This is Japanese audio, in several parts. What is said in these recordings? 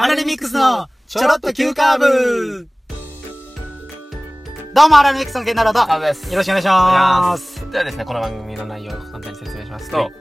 アラレミックスのちょろっと急カーブどうも、アラレミックスのケンタロウと、あです。よろしくお願いします。ではですね、この番組の内容を簡単に説明しますと、はい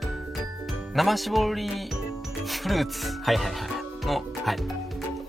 生搾りフルーツはいはいはい。のはい。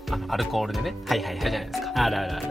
あのアルコールでね、はいはいはい。あるじゃないですか。あるあるある。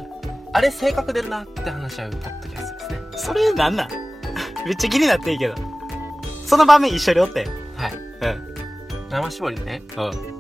あれ性格出るなって話し合うポッドキャストですね。それなんなん？めっちゃ気になっていいけど。その場面一緒におって。はい。うん。生搾りでね、うん。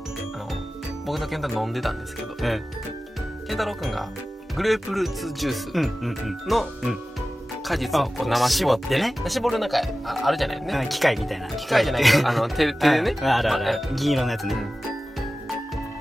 僕とケンタロウ飲んでたんですけど、うん。ケンタロウくんがグレープフルーツジュース。のうん果実をこあう生絞ってね絞るなんかああるじゃないね。うん。機械みたいな。機械じゃないけど、あの、手手でね うん。あるある。銀色のやつね。うん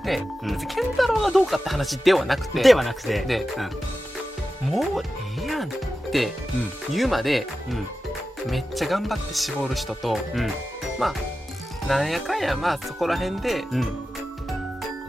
で、うん別にケンタロウがどうかって話ではなくて、ではなくて。でうん。もうええやんってうん。言うまでうん。めっちゃ頑張って絞る人とうん。まあなんやかんやまあそこら辺でうん。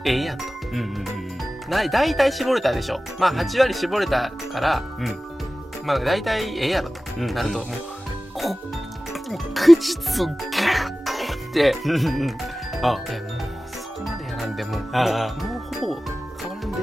ええやんとうん。うん。な大体絞れたでしょまあうん8割絞れたから、うん。まあ大体ええやろとうん。なるともうこもう果実をギュッってうん。うん。あえもうそこまでやらんでもうもうあもうほぼ変わらんで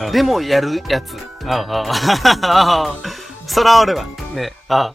あでもやるやつああ。ああ。そらおるわ。ねああ。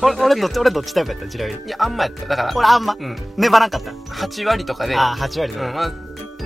俺、俺どっち、俺どっちタイプやった？ちなみに。いやあんまやっただから俺あんま、うん粘らんかった。8割とかでああ、8割だ。うん、まあ、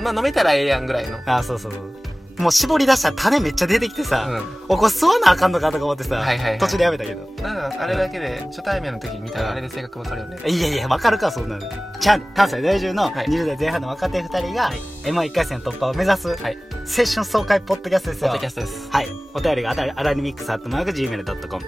まあ飲めたらええやんぐらいの。ああ、そうそうそう。もう絞り出したら種めっちゃ出てきてうさ、ん。おこれ吸わなあかんのかとか思ってさ、はいはいはい途中でやめたけど。なんか、あれだけで、初対面の時に見たらあれで性格わかるよね。いやいや、わかるか、そんなの。ちゃん、関西在住のはい20代前半の若手2人が、はい M11 回戦突破を目指す、青はい。春爽快ポッドキャストですよポッドキ。ャストです。はい。お便りがあたアラニミックスアットマーク Gmail.com。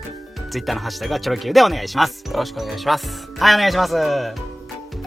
ツイッターのハッシュタグはチョロ Q でお願いします。よろしくお願いします。はい、お願いします。は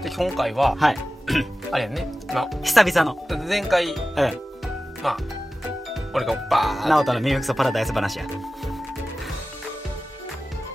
で、今回は、い。あれやね。ま久々の、あ、前回、うん。まあ、俺がバーナオってトのミミクソパラダイス話や。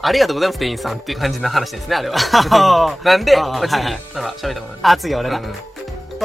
ありがとうございます、店員さんっていう感じの話ですね、あれは。あ なんで、あーまあ、次、はいはいなんか喋ったこと。あ、次俺な。うんうん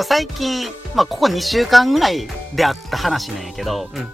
最近、まあ、ここ2週間ぐらいであった話なんやけど、うん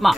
まあ、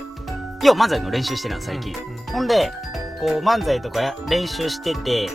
要は漫才の練習してるの、最近。うんうんほんで、こう、漫才とかや練習してて、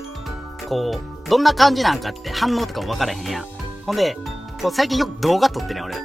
こう、どんな感じなんかって反応とかも分からへんやん。ほんで、こう、最近よく動画撮ってね、俺。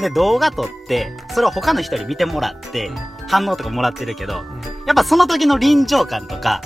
で、動画撮って、それを他の人に見てもらって、反応とかもらってるけど、うんやっぱその時の臨場感とか、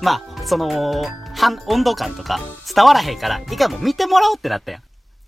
まあ、その、反温度感とか伝わらへんから、一回もう見てもらおうってなったやん。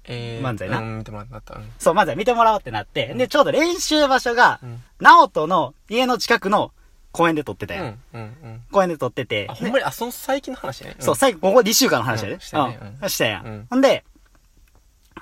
えー漫才なうん、見てもらった。うんそう、まずは見てもらおうってなって、で、ちょうど練習場所が、うんナオトの家の近くの公園で撮ってたよ。うん、うん、うん。公園で撮っててあ、、ほんまに、あ、その最近の話ね。そう、最後、ここ2週間の話やで。うんしたねうん。したやん。うんほんで、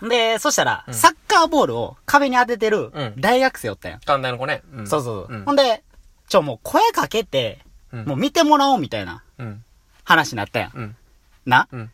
で、そしたら、うんサッカーボールを壁に当ててるうん大学生おったやん。関大の子ね。うんそうそうそう。うんほんで、ちょ、もう声かけて、うんもう見てもらおうみたいなうん。話になったやん。うん。な？うん。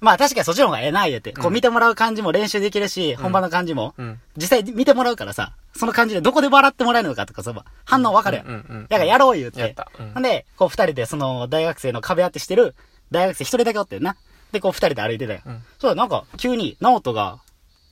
まあ確かにそっちの方がええな、言うて。こううん見てもらう感じも練習できるし、本番の感じも、うん。実際見てもらうからさ、その感じでどこで笑ってもらえるのかとかさ、反応分かるやん。うん。うん。だからやろう言うて。やった。うんほんで、こう二人でその大学生の壁当てしてる大学生一人だけおってんな。で、こう二人で歩いてたよ。うんそうだ、なんか急に、直人が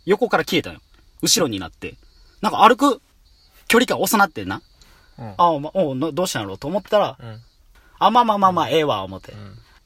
横から消えたよ。後ろになって。なんか歩く距離感遅なってんな。うんあ、ま、おうなどうしたんやろうと思ったら、うん。あ、まあまあまあまあ、ええわ、思って。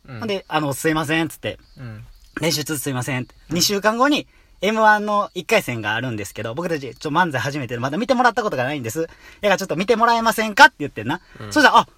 うん。ほんで、あの、すいません、つって。うん。練習つすいませんって。2週間後に M1 の1回戦があるんですけど、僕たちちょ漫才始めてまだ見てもらったことがないんです。だからちょっと見てもらえませんかって言ってんな。うんそしたら、あ、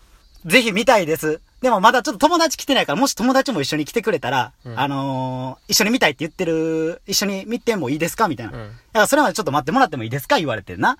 ぜひ見たいです。でもまだちょっと友達来てないから、もし友達も一緒に来てくれたら、うんあのー一緒に見たいって言ってる、一緒に見てもいいですかみたいな。うんだからそれまでちょっと待ってもらってもいいですか？言われてんな。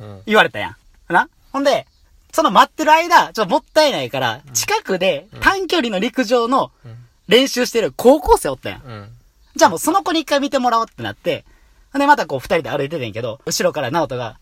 うん。言われたやん。な？ほんで、その待ってる間、ちょっともったいないから、近くで短距離の陸上のうん。練習してる高校生おったやん。うん。じゃあもうその子に一回見てもらおうってなって、で、またこう二人で歩いててんけど、後ろから直人が、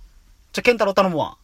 ちょ、ケンタロウ頼むわ。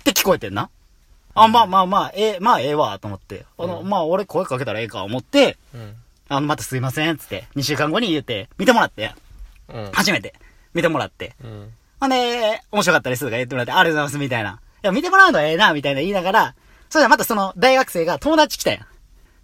って聞こえてんな。あ、まあまあまあ、ええ、まあええわ、と思って。あの、うんまあ俺声かけたらええか、思って、うん。あの、またすいません、つって、二週間後に言って、見てもらって、うん。初めて、見てもらって。うん。ほんで、面白かったですとか言ってもらって、ありがとうございます、みたいな。いや、見てもらうのはええな、みたいな言いながら、それでまたその大学生が友達来たやん。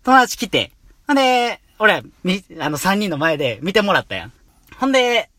友達来て、ほんで、俺は、み、あの三人の前で見てもらったやん。ほんで、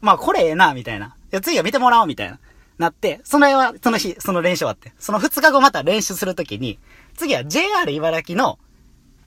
まあこれええな、みたいな。いや、次は見てもらおう、みたいな。なって、そのは、その日、その練習終わって。その二日後また練習するときに、次は JR 茨城の、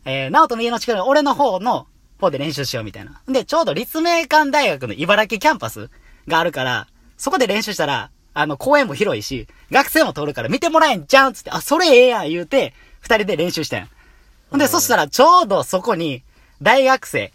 えー、直人の家の近くの俺の方の方で練習しようみたいな。で、ちょうど立命館大学の茨木キャンパスがあるから、そこで練習したら、あの、公園も広いし、学生も通るから見てもらえんじゃんつって、あ、それええやん言うて、二人で練習したんや。ほんで、そしたらちょうどそこに、大学生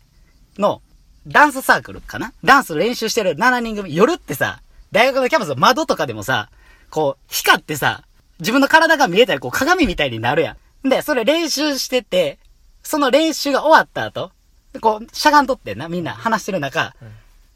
のダンスサークルかな？ダンス練習してる7人組、夜ってさ、大学のキャンパスの窓とかでもさ、こう、光ってさ、自分の体が見えたり、こう鏡みたいになるやん。で、それ練習してて、その練習が終わった後、こう、しゃがんとってな、みんな話してる中、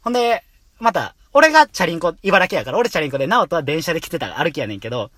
ほんで、また、俺がチャリンコ、茨城やから、俺チャリンコで、ナオトは電車で来てたら歩きやねんけど、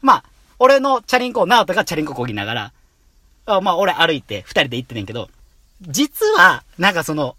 まあ、俺のチャリンコをナオトがチャリンコこぎながら、あまあ、俺歩いて、二人で行ってねんけど、実は、なんかその、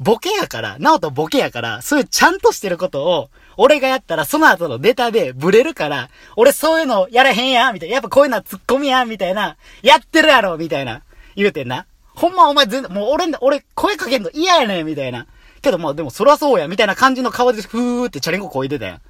ボケやから、ナオトボケやから、そういうちゃんとしてることを、俺がやったらその後のネタでブレるから、俺そういうのやらへんやんみたいな。やっぱこういうのはツッコミやんみたいな。やってるやろみたいな。言うてんな。ほんまお前全然、もう俺、俺声かけんの嫌やねんみたいな。けどまあでもそらそうや、みたいな感じの顔でふーってチャリンコこいでたやん。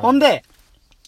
ほんで、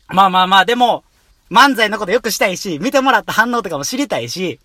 まあまあまあ、でも、漫才のことよくしたいし、見てもらった反応とかも知りたいし、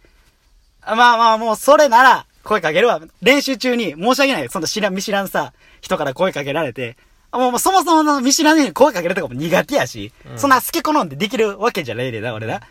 まあまあもうそれなら、声かけるわ。練習中に申し訳ない。その知らん、見知らんさ、人から声かけられて、あもうそもそもの見知らねえに声かけるとかも苦手やし、そんな好き好んでできるわけじゃないでな、俺な。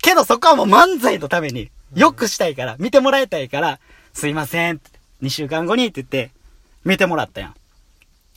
けどそこはもう漫才のために、よくしたいから、見てもらいたいから、すいません、2週間後にって言って、見てもらったや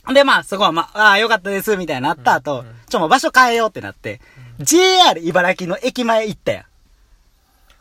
ん。で、まあ、そこはまあ、ああ、よかったです、みたいになった後、ちょ、もう場所変えようってなって、JR 茨城の駅前行ったやん。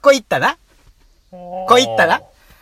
これ行ったな？これ行ったな？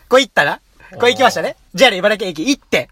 これ行ったなこれ行きましたね ?JR 茨城駅行って、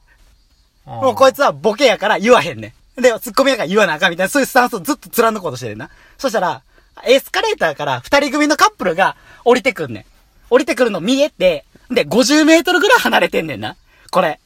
もうこいつはボケやから言わへんねん。で、ツッコミやから言わなあかんみたいな、そういうスタンスをずっと貫こうとしてるな。そしたら、エスカレーターから二人組のカップルが降りてくんねん。降りてくるの見えて、で、50メートルぐらい離れてんねんな。これ。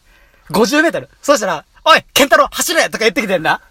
50メートル。そしたら、おい、ケンタロウ走れとか言ってきてんな。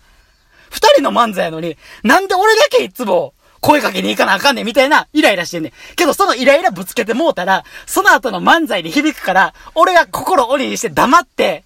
二人の漫才やのに、なんで俺だけいつも声かけに行かなあかんねんみたいなイライラしてんねん。けどそのイライラぶつけてもうたら、その後の漫才に響くから、俺が心鬼にして黙って、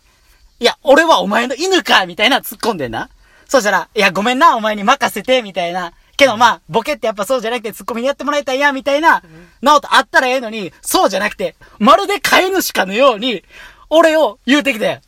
いや、俺はお前の犬かみたいな突っ込んでんな。そしたら、いや、ごめんな、お前に任せて、みたいな。けどまあ、ボケってやっぱそうじゃなくてツッコミにやってもらいたいや、みたいな、なおとあったらええのに、そうじゃなくて、まるで飼い主かのように、俺を言うてきて。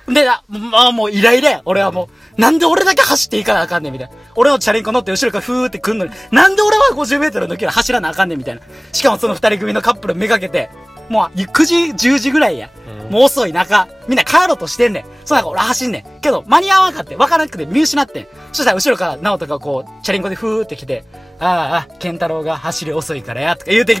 で、な、まあもうイライラや。俺はもう、なんで俺だけ走っていかなあかんねん、みたいな。俺のチャリンコ乗って後ろからふーって来んのに、なんで俺は50メートルの距離走らなあかんねん、みたいな。しかもその二人組のカップルめがけて、もう9時、10時ぐらいや。もう遅い中、みんな帰ろうとしてんねん。そうなんか俺走んねん。けど、間に合わんかって、わからなくて見失ってん。そしたら後ろから、直人がこう、チャリンコでふーって来て、ああ、あ、ケンタロウが走り遅いからや、とか言うてき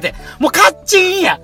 て、もうカッチンや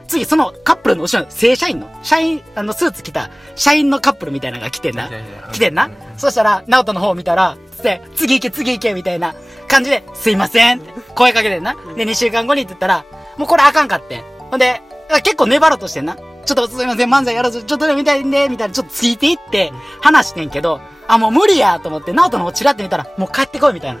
次、そのカップルの後ろに正社員の、社員、あの、スーツ着た、社員のカップルみたいなのが来てんな。来てんな。そしたら、直人の方見たら、つって、次行け、次行け、みたいな感じで、すいませんって声かけてんな。で、2週間後にって言ったら、もうこれあかんかってん。ほんで、結構粘ろうとしてんな。ちょっとすいません、漫才やらず、ちょっとでも見たいんで、みたいな、ちょっとついていって、話してんけど、あ、もう無理やと思って、直人の方チラって見たら、もう帰ってこい、みたいな。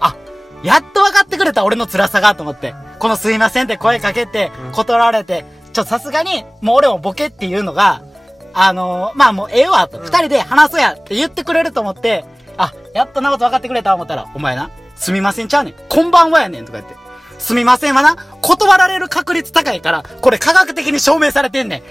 あ、やっと分かってくれた、俺の辛さが、と思って。このすいませんって声かけて、断られて、ちょ、さすがに、もう俺もボケっていうのが、あのー、まあもうええわ、と。二人で話そうやって言ってくれると思って、あ、やっとなこと分かってくれた思ったら、お前な、すみませんちゃうねん。こんばんはやねん、とか言って。すみませんはな、断られる確率高いから、これ科学的に証明されてんねん。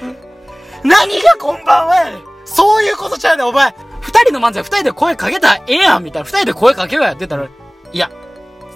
何がこんばんはやねん。そういうことちゃうねん、お前。二人の漫才二人で声かけたらええやん、みたいな。二人で声かけようやって言ったら、いや、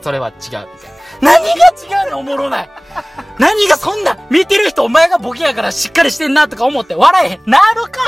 それは違う、みたいな。何が違うのおもろない。何がそんな、見てる人お前がボケやからしっかりしてんなとか思って笑えへん。なるか？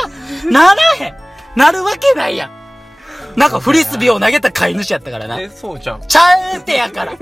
ならへんなるわけないやん。なんかフリスビーを投げた飼い主やったからな。え、そうじゃん。ちゃうってやから。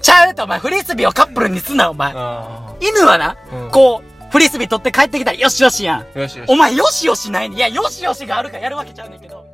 ちゃうってお前フリスビーをカップルにすなお前。あ犬はな、うんこう、フリスビー取って帰ってきたらよしよしやん。あ。よしよし。お前よしよしないねんいや、よしよしがあるからやるわけちゃうねんけど。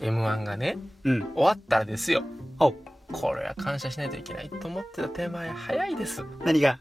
ー M1 がね、うん。終わったらですよ。おこれは感謝しないといけないと思ってた手前早いです。何が？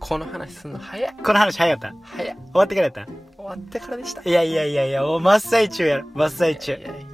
この話すんの早い。この話早かった？早い。終わってからやった？終わってからでした。いやいやいやいや、もう真っ最中やろ。真っ最中いや。いやいや。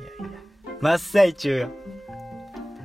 真っ最中よ。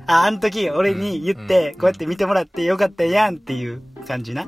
あ、あの時、俺に言って、うんこうやって見てもらってよかったやんっていう感じな？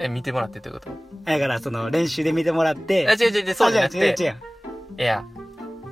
え、見てもらってってこと？だから、その、練習で見てもらって。あ、違う違う違う、そうじゃなくて。違う違う違ういや、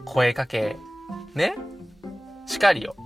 声かけ、ね。しかりよ。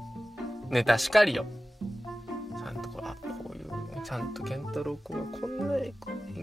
ネタしかりよ。ちゃんと健太郎君がこんなに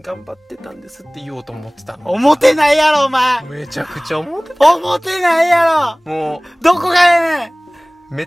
頑張ってたんですって言おうと思ってたの。思ってないやろ、お前。めちゃくちゃ思ってた。思ってないやもろどこがやねん。うめっ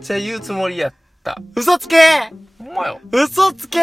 ちゃ言うつもりやった。嘘つけ。ほんまよ。嘘つけ。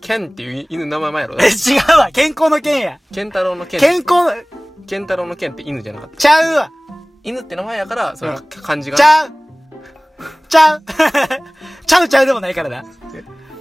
ケンっていう犬の名前前やろ？え、違うわ。健康の健や。健太郎のケン健康、健太郎のケンって犬じゃなかった。ちゃうわ犬って名前やからそのうん。漢字が。ちゃう。ちゃう。ちゃうちゃうでもないからな。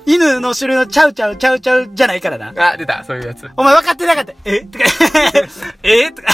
犬の種類のちゃうちゃうちゃうちゃうじゃないからな。あ出た。そういうやつ。お前分かってなかった。え？とか、え？とか、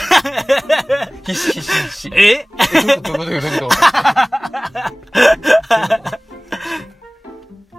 必死必死必死え？えどういうこと？どういうこと？と？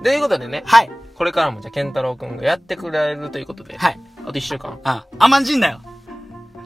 ということでね。はい。これからもじゃあ健太郎くんがやってくれるということで、はい。あと一週間。あ、甘んじんなよ。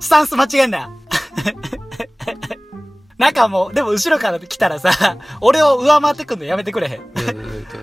スタンス間違えんなよ。なんかもう、でも後ろから来たらさ、俺を上回ってくんのやめてくれへん。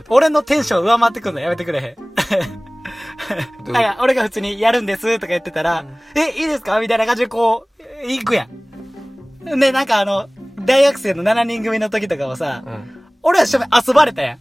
俺のテンション上回ってくんのやめてくれへん。どう？なんか、俺が普通にやるんですとか言ってたら、え、いいですかみたいな感じでこう、行くやん。で、なんかあの、大学生の7人組の時とかはさ、うん俺は一緒に遊ばれたやん。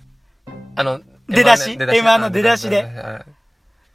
あの出だし M1 M1 の出だしであ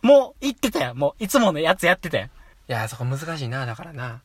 もう、行ってたやん。もう、いつものやつやってたやん。いやそこ難しいなだからな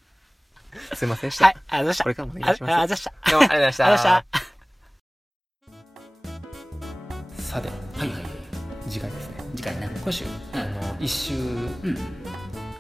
すいませんでした、はい、ありがとうございました。これからもお願いしますあありがとうございました。どうもありがとうございましたありがとうございまさてはいはい。次回ですね次回ね。今週、あの1週うん。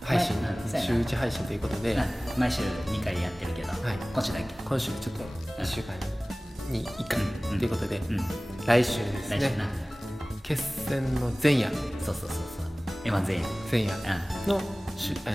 配信、週1配信ということで、毎週2回やってるけど、はい今週だけ。今週ちょっと1週間に1回うんということで、うん。来週ですね来週な。決戦の前夜そうそうそうそう。今全員。前夜うの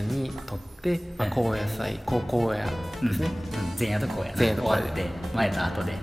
にとって、まあ、うん高野菜高高野ん。ですね、うん。前夜と後夜な。前夜と後夜終わって、前と後で。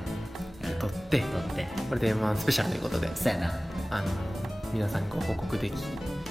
うん。撮って。撮って。これでまあスペシャルということで。そうやな。あの皆さんにご報告でき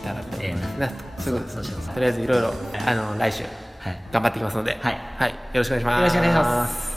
たらと思います。ええな。そうい。うことそうしよう。とりあえずいろい。ろあの来週はい。頑張っていきますので。はい。はい、よろしくお願いします。よろしくお願いします